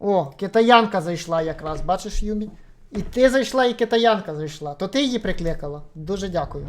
О, китаянка зайшла якраз, бачиш, Юмі? І ти зайшла, і китаянка зайшла. То ти її прикликала. Дуже дякую.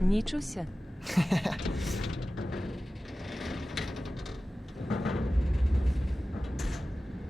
Нічуся.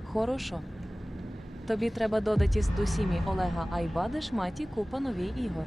Хорошо. Тобі треба додати з дусімі Олега Айбадиш маті купа нові ігор.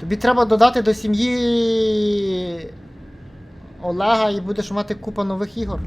Тобі треба додати до сім'ї Олега і будеш мати купа нових ігор.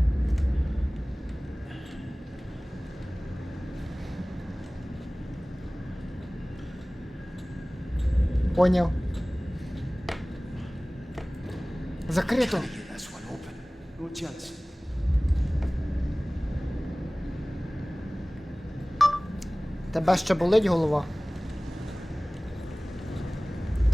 Поняв. Закрито. Тебе ще болить голова?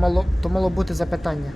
мало, то мало бути запитання.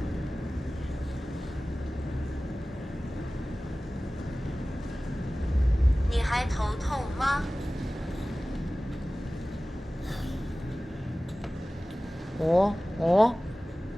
О, о.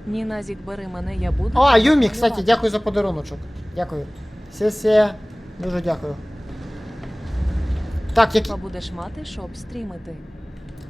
Ніна, зікбери мене, я буду. А, Юмі, кстати, дякую за подаруночок. Дякую. Сесія. Дуже дякую. Так, які... Будеш мати, щоб стрімити.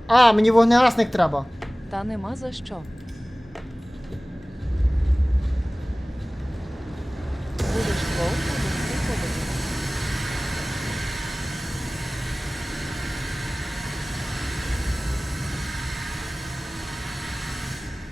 А, мені вогнегасник треба. Та нема за що.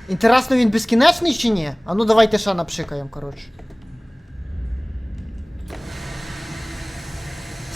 Інтересно, він безкінечний чи ні? А ну давайте ще напшикаємо, коротше.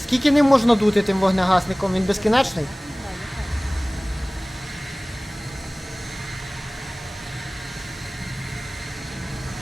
Скільки ним можна дути тим вогнегасником? Він безкінечний?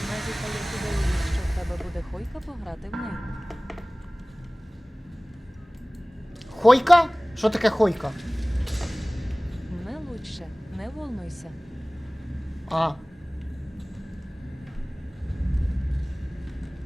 Тебе що в тебе буде хойка пограти в неї. Хойка? Що таке хойка? Не лучше, не волнуйся. А.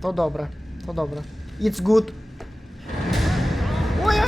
То добре, то добре. It's good. Ой! а!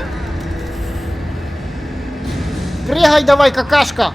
Пригай давай, какашка!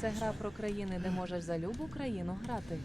Це гра про країни, де можеш за любу країну грати.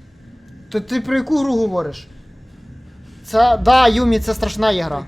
То ти про яку гру говориш? Це. Да, Юмі, це страшна ігра.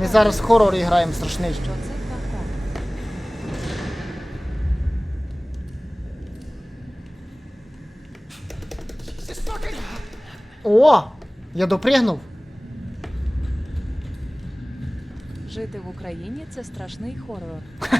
Ми зараз хорор граємо страшний. що це за гра. О! Я допригнув. Жити в Україні це страшний хорор.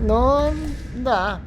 Ну, да.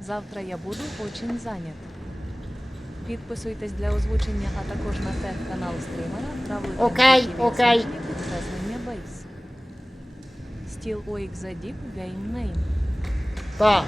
Завтра я буду очень зайнят. Підписуйтесь для озвучення, а також на тег канал стрімера. Правильно Окей, окей. Підкреслення бейс. OXZ Deep Game Name. Та.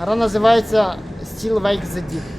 Гра називається Steel Wake the Deep.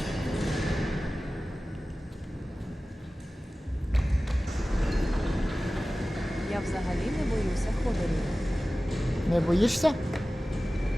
Я взагалі не боюся ходорів. Не боїшся?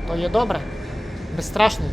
То є добре. Безстрашний.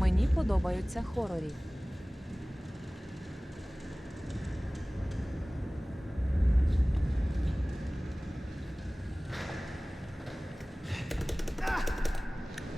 Мені подобаються хорорі.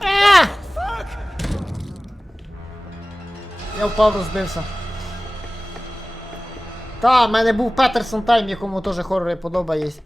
А! Я впав, розбився. Та, в мене був Петерсон Тайм, якому теж хорори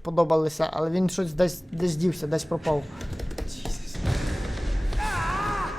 подобалися, але він щось десь, десь дівся, десь пропав.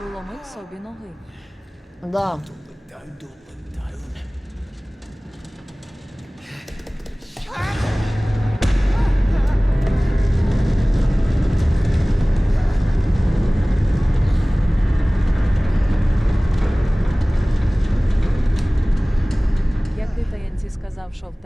Уломив собі ноги. Да.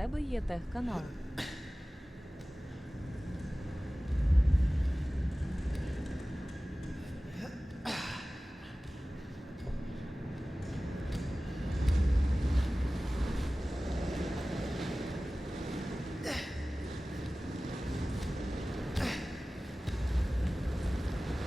Тебе є тег канал.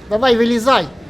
Давай, вилізай!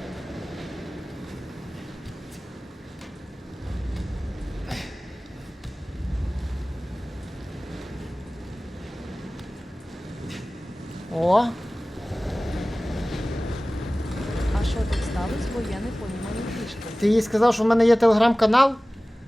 Що бо я не понімаю трішки. ти їй сказав, що в мене є телеграм-канал?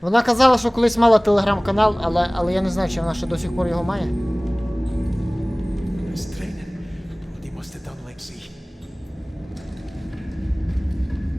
Вона казала, що колись мала телеграм-канал, але, але я не знаю, чи вона ще до сих пор його має.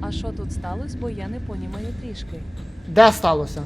А що тут сталося, бо я не понімаю трішки. Де сталося?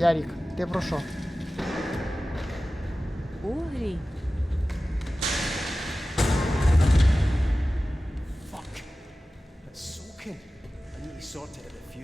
Ярік, ти про що?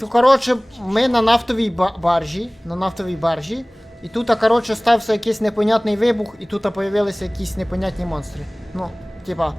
То, коротше, ми на нафтовій баржі, на нафтовій баржі, і тут, коротше, стався якийсь непонятний вибух, і тут появилися якісь непонятні монстри. Ну, типа.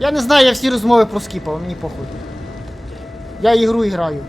Я не знаю, я всі розмови проскіпав, мені похуй. Я ігру граю.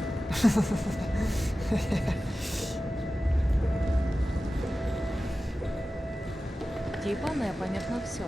Типа непонятно все.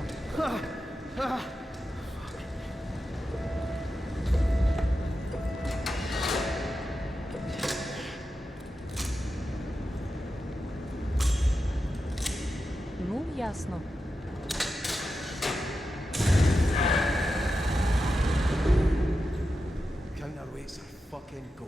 Gold.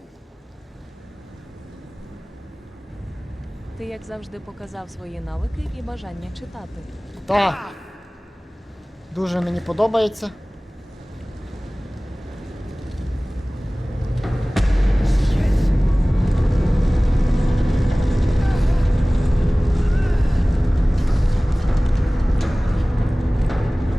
Ти, як завжди, показав свої навики і бажання читати. Так. Дуже мені подобається.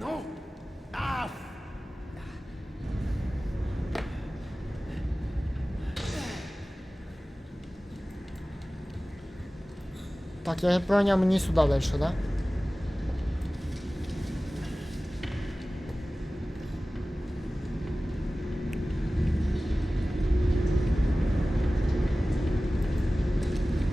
No! Ah! Так, я поняв, мені сюди далі? Да?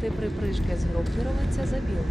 Ти припрыжки згруппироваться забил.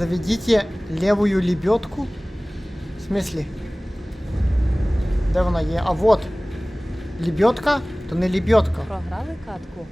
Заведите левую лебедку. В смислі? Де вона є? А вот. Лебедка? То не лебедка. Програли катку.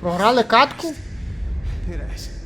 Програли катку? Here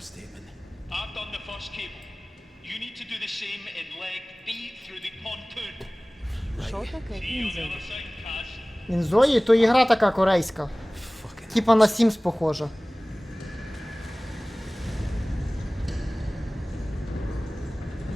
fucking understatement. I've done the first cable. You need to do the same in leg B through the pontoon. Що таке Kaz. Інзої, то ігра така корейська. Типа на Sims похожа.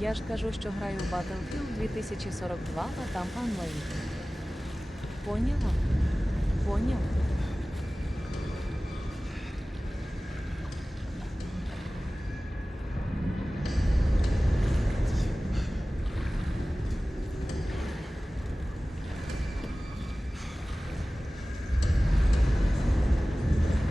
Я ж кажу, що граю в Battlefield 2042, а там онлайн. Поняла? Поняв?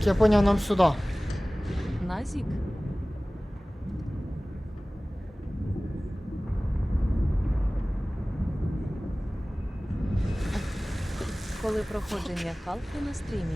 Як я поняв, нам сюди. Назік? Коли проходження халфи на стрімі.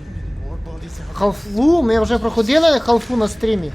Халфу, ми вже проходили халфу на стрімі.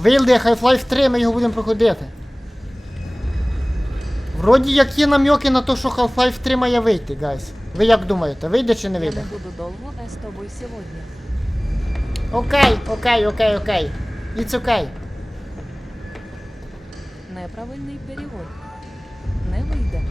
Вийде Half-Life 3, ми його будемо проходити. Вроді як є намьоки на те, що Half-Life 3 має вийти, гайс. Ви як думаєте, вийде чи не Я вийде? не буду довго е з тобою сьогодні. Окей, окей, окей, окей. It's окей. Неправильний перевод. Не вийде.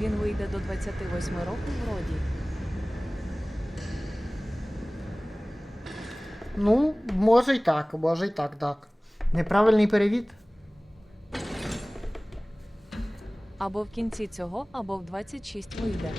Він вийде до 28 років вроді. Ну, може й так, може й так, так. Неправильний перевід? Або в кінці цього, або в 26 вийде.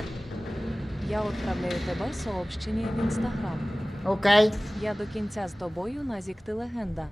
Я відправляю тебе сообщення в інстаграм. Окей. Я до кінця з тобою, Назік, ти легенда.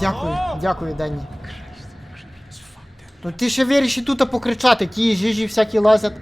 Дякую, дякую, Дані. Ну ти ще виріши тут покричати, ті жижі всякі лазять.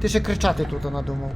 Ти ще кричати тут надумав.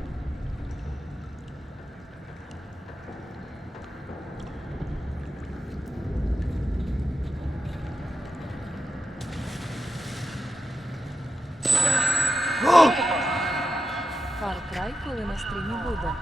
Far Cry, коли на стрімі буде.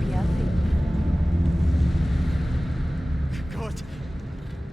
П'ятий. God.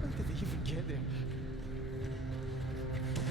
How did they even get there?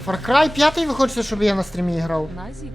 Far Cry 5 ви хочете, щоб я на стрімі грав? Назік.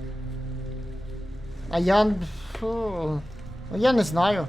А я. Фу, ну, я не знаю.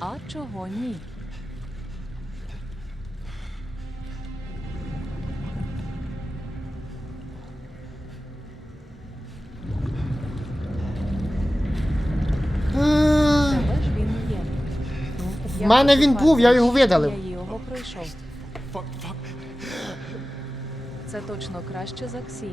А чого ні? Е, ж він є. В мене він був, я його видалив. Я його. Fuck, fuck. Це точно краще за Ксі.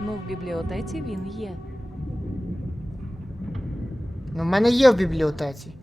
Ну, в бібліотеці він є. Ну, в мене є в бібліотеці.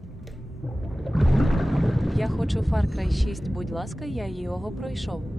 Я хочу Far Cry 6, будь ласка, я його пройшов.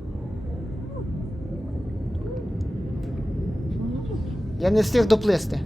Я не встиг доплисти.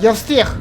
Я встиг!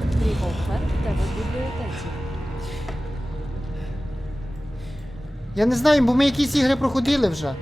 Я не знаю, бо ми якісь ігри проходили вже.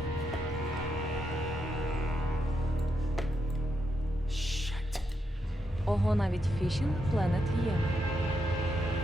Ого, навіть Fishing Planet є.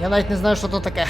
Я навіть не знаю, що то таке.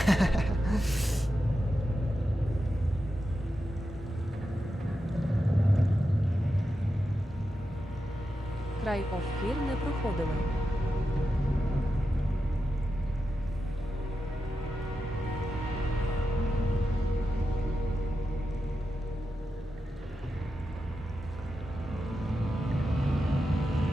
Cry of не проходили.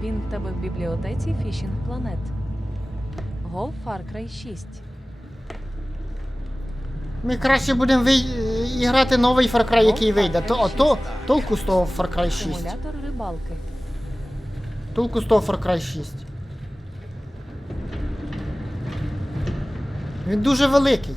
Він в тебе в бібліотеці Fishing Planet. Go Far Cry 6. Ми краще будемо ви... іграти новий Far Cry, який вийде. То, а то толку з того Far Cry 6. Симулятор рибалки. Толку з того Far Cry 6. Він дуже великий.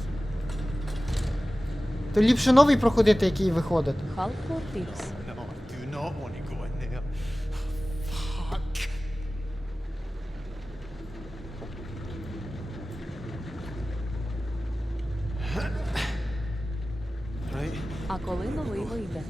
То ліпше новий проходити, який виходить. Half for А коли новий вийде?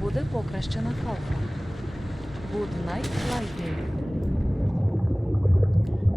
Буде покращена халфа. Good night, lightning.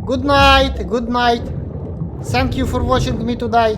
Good night, good night. Thank you for watching me today.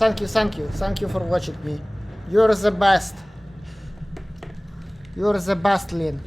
Thank you, thank you, thank you for watching me. You're the best. You're the best, Lin.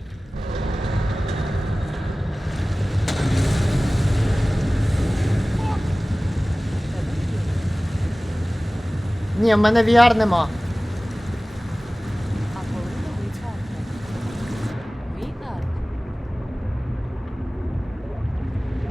Ні, в мене VR нема.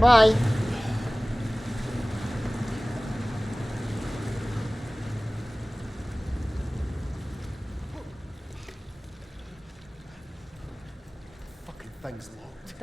А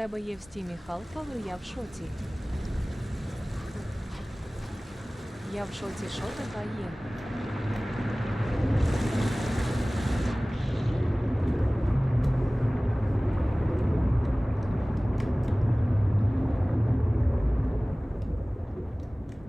тебе є в стімі халфа, але я в шоці. Я в шоці, що така є.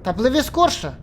Та пливи скорше.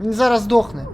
Він зараз здохне.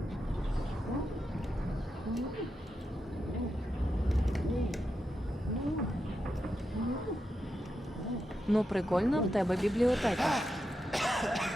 Ну прикольно в тебе бібліотека.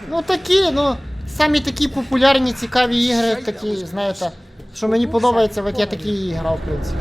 Ну такі, ну, самі такі популярні, цікаві ігри, такі, знаєте, що мені подобається, от я такі і грав, в принципі.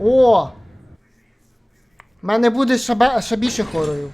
О! У мене буде ще, більше хорорів.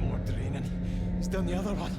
More draining. It's down the other one.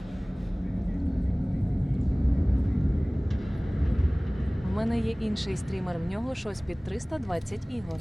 В мене є інший стрімер, в нього щось під 320 ігор.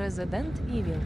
Resident Evil.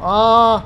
А,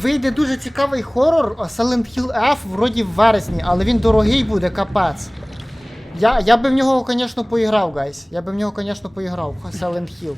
вийде дуже цікавий хорор Silent Hill F вроді в вересні, але він дорогий буде, капець. Я, я би в нього, звісно, поіграв, гайс. Я би в нього, звісно, поіграв, Silent Hill.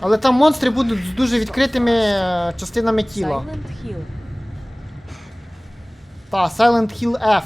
Але там монстри будуть з дуже відкритими е, частинами тіла. Silent Hill. Та, Silent Hill F.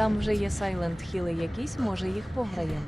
Там вже є Silent Hill якісь, може їх пограємо.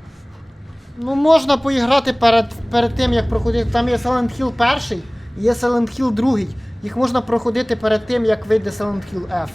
Ну, можна поіграти перед, перед тим, як проходити. Там є Silent Hill перший, є Silent Hill другий. Їх можна проходити перед тим, як вийде Silent Hill F.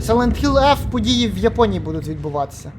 Silent Hill F події в Японії будуть відбуватися.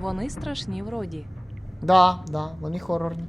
Вони страшні вроді. Да, да, вони хорорні.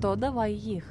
То давай їх.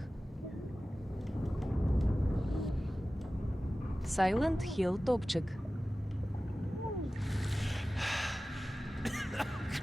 Silent Hill топчик.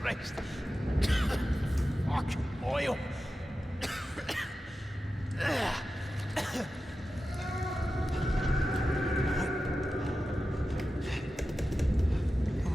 Christ. Fuck. Oil.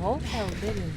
Го Елдерін.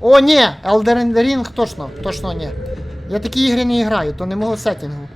О, ні! Elden Ring точно, точно ні. Я такі ігри не граю, то не мого сеттингу.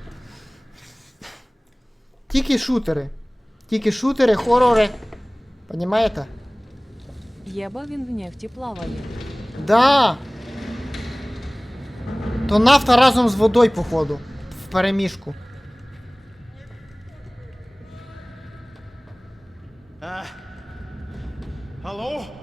Тільки шутери. Тільки шутери, хорори. Понімаєте? Єба він в нефті плаває. Да. То нафта разом з водою, походу. В перемішку. Uh, hello?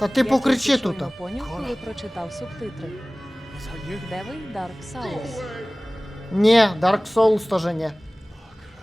Та ти покричи тут. щойно поняв, коли прочитав субтитри. Де ви Dark Souls? Ні, Dark Souls теж ні.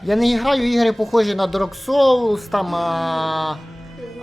Я не граю ігри похожі на Dark Souls, там. А,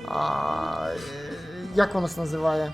а, як воно це називає?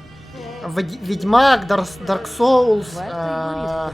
Відьмак, Dark, Souls. А,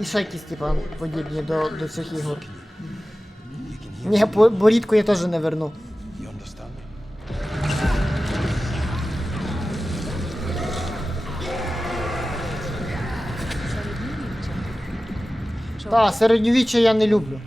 і ще якісь, типа, подібні до, до цих ігор. Ні, борідку я теж не верну. Та, середньовіччя я не люблю.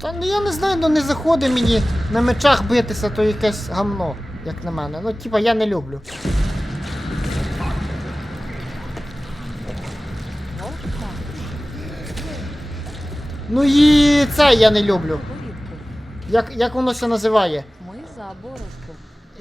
Та ну я не знаю, ну не заходить мені на мечах битися, то якесь гамно, як на мене. Ну, типа, я не люблю. Ну і це я не люблю. Як, як воно це називає? Ми за.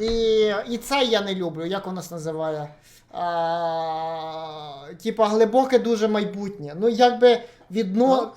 І, і це я не люблю, як воно це називає а, Типа глибоке дуже майбутнє. Ну, якби відно...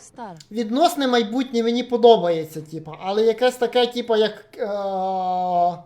відносне майбутнє мені подобається, типа. але якесь таке, типа, як а,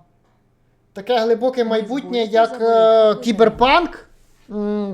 таке глибоке майбутнє, як е, а, кіберпанк.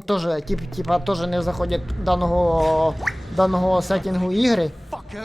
Тоже, типа, теж не заходять даного даного сеттінгу ігри.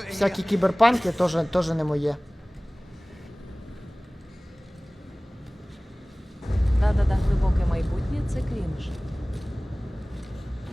Всякі кіберпанки теж не моє. Да-да-да, глибоке майбутнє це крінж.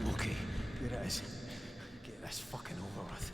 Луки, Пірайс. Get fucking over with.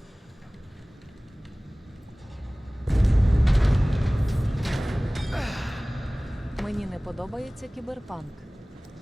Мені не подобається кіберпанк.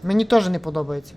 Мені теж не подобається.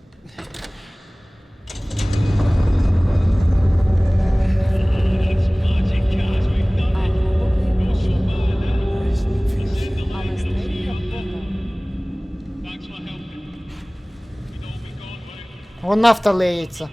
Вон нафта леється.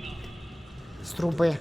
З труби.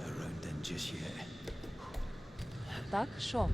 Так що?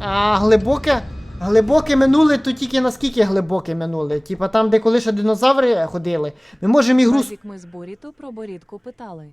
А глибоке. Глибоке минуле, то тільки наскільки глибоке минуле. Типа там, де коли ще динозаври ходили. Ми можемо ігру. с- ми з Буріто про борідку питали.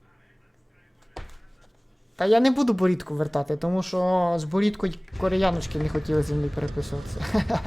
Та я не буду борідку вертати, тому що з борідкою кореяночки не хотіли зі мною переписуватися.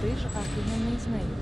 Ти ж офігенний з нею.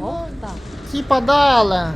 Го, так. Типа дала.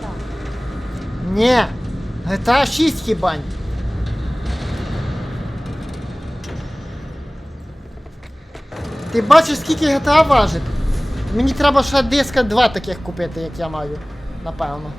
Так. Ні. GTA 6 хібань. Ти бачиш, скільки GTA важить? Мені треба ще диска 2 таких купити, як я маю. Напевно.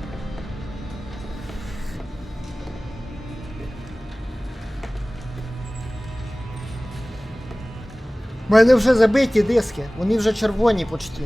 У мене вже забиті диски, вони вже червоні почти.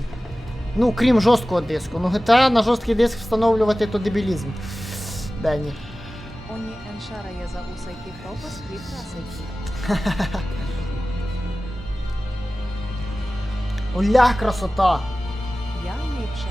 Ну, крім жорсткого диску. Ну GTA на жорсткий диск встановлювати то дебілізм. Дені. Оні еншара є за усайки пропас від. Оля, красота! Я ліпше.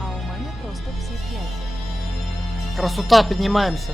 А у мене просто всі п'ять. Красота, піднімаємося.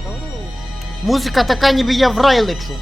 Здорово. Музика така, ніби я в рай лечу.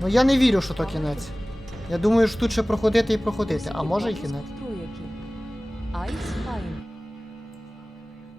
Ну я не вірю, що то кінець. Я думаю, що тут ще проходити і проходити, а може і кінець.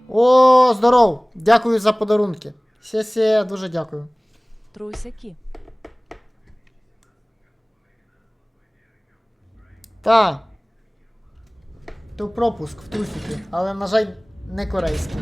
О, здоров! Дякую за подарунки. Сє-сє, дуже дякую. Трусяки. Та. То пропуск в трусики, але, на жаль, не корейський.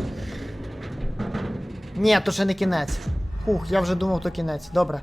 Ні, то ще не кінець. Хух, я вже думав, то кінець. Добре.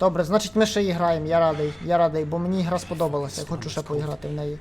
Добре, значить ми ще і граємо. Я радий, я радий, бо мені гра сподобалася. Я хочу ще поіграти в неї.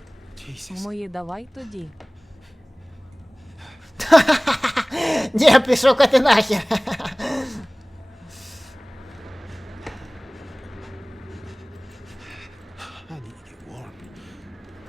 Мої давай тоді. Ні, пішов ти нахер.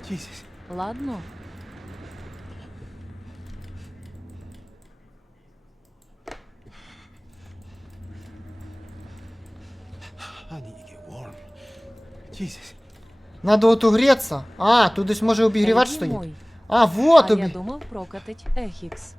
Jesus. Ладно. I need to get warm. Jesus. Надо отогреться. А, тут десь може обігрівач Ей, стоїть. мой. А, вот А я обі... думав прокатить Ехікс.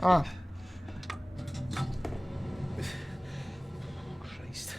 А, Christ.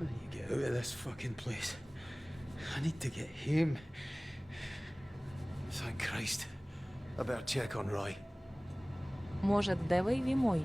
I need to get out of this fucking place. I need to get him. Thank Christ. I better check on Roy. Може, девей ві мой.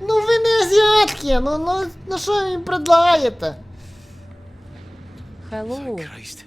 ну ви не азіатки, ну, ну, ну що ви їм предлагаєте? Хеллоу. Thank Christ.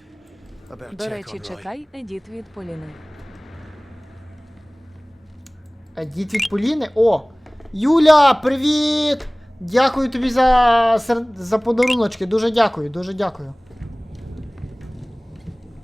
I better До check речі, on Roy. чекай едіт від Поліни. А дід від Поліни? О! Юля, привіт! Дякую тобі за, за подаруночки. Дуже дякую, дуже дякую.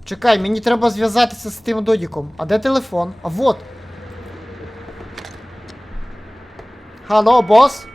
Чекай, мені треба зв'язатися з тим додіком. А де телефон? А вот. Hello, boss.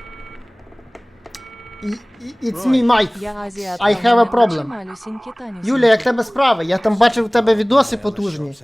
I- i- It's me, Mike. I have a problem. Юля, як тебе справи? Я там бачив в тебе відоси потужні.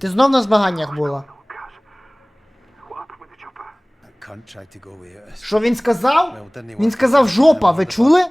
Ти знов на змаганнях була? that cunt tried to go with us. Що він сказав? Сказав жопа, ви чули?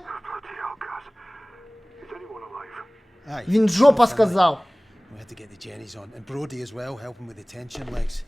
Aye. Він жопа сказав. We had to get the Jennies on. And Brody as well, helping with the tension legs.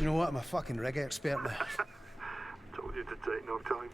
You know what? I'm a fucking rig expert now. Told you to take no time.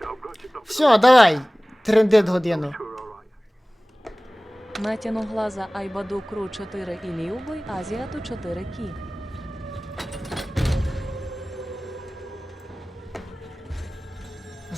Yeah, I've got you. No, Все, давай. Трендит годину. sure, all right. Натяну глаза Айбаду Кру 4 і Ліубой Азіату 4 Кі.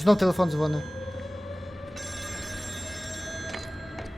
Знов телефон дзвонив.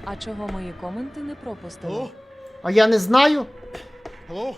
А чого мої коменти не пропустили? Hello? А я не знаю. Hello?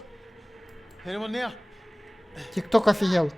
Anyone there? Тікток офігел.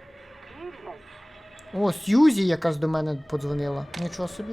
О, Сьюзі якась до мене подзвонила. Нічого собі.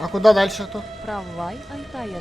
А куди далі то? Праввай Айтая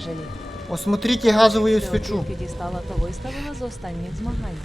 жалі. Осмотрите газову свічу. Тільки дістала, то виставила з останніх змагань.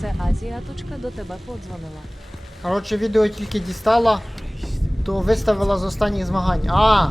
Це Азіаточка до тебе подзвонила. Коротше, відео тільки дістала, то виставила з останніх змагань. А,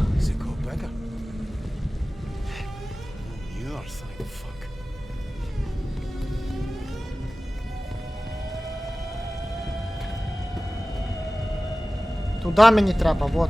туди мені треба, от.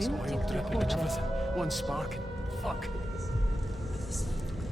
Він хоче.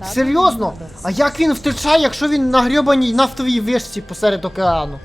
Серйозно? А як він втече, якщо він на грьобаній нафтовій вишці посеред океану?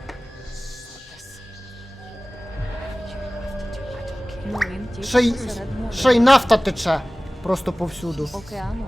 Ну він тік Ще й, посеред моря. ще й нафта тече. Просто повсюду. Океану.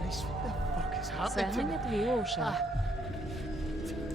Це не твій оушен.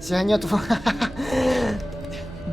Сіганет в...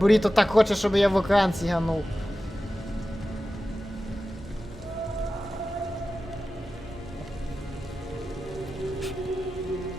Буріто так хоче, щоб я в океан сіганув.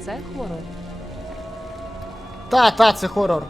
Це хорор. Та, та, це хорор.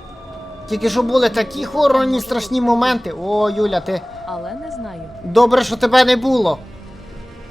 Тільки що були такі хорорні страшні моменти. О, Юля, ти. Але не знаю. Добре, що тебе не було.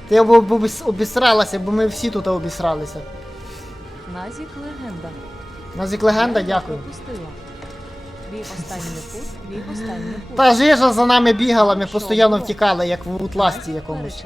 Ти обісралася, бо ми всі тут обісралися. Назік легенда. Назік легенда, Я дякую. Твій останній путь, твій останній путь. Та жижа за нами бігала, ми постійно втікали, як в утласті якомусь.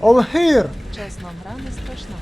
Here! Чесно, гра не страшна.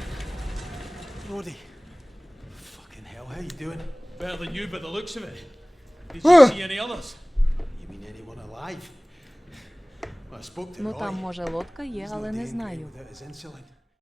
Brody. Fucking hell, how you doing? Better than you by the looks of it. Did you see any others? You mean anyone alive? Well, I spoke to Ну Roy. там може лодка є, He's але not не doing знаю. without his insulin.